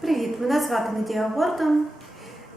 Привіт, мене звати Надія Гордон.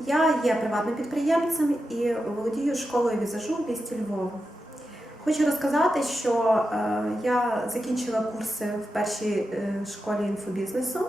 Я є приватним підприємцем і володію школою візажу в місті Львова. Хочу розказати, що е, я закінчила курси в першій е, школі інфобізнесу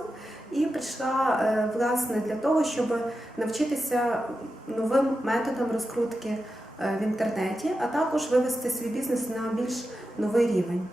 і прийшла е, власне для того, щоб навчитися новим методам розкрутки в інтернеті, а також вивести свій бізнес на більш новий рівень.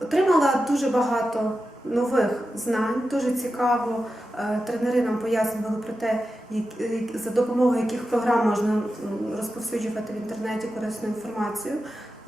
Отримала дуже багато нових знань, дуже цікаво. Е, Тренери нам пояснювали про те, як- за допомогою яких програм можна розповсюджувати в інтернеті корисну інформацію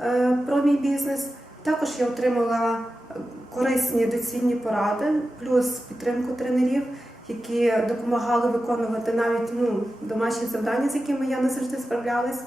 е, про мій бізнес. Також я отримала е, корисні доцільні поради, плюс підтримку тренерів, які допомагали виконувати навіть ну, домашні завдання, з якими я не завжди справлялась.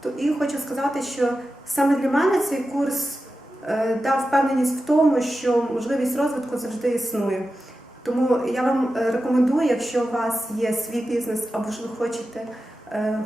То і хочу сказати, що саме для мене цей курс е, дав впевненість в тому, що можливість розвитку завжди існує. Тому я вам е, рекомендую, якщо у вас є свій бізнес або ж ви хочете е,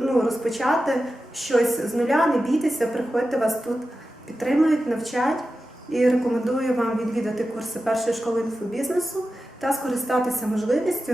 ну, розпочати щось з нуля, не бійтеся, приходьте вас тут підтримують, навчать. І рекомендую вам відвідати курси першої школи інфобізнесу та скористатися можливістю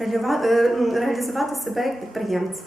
е, реалізувати себе як підприємця.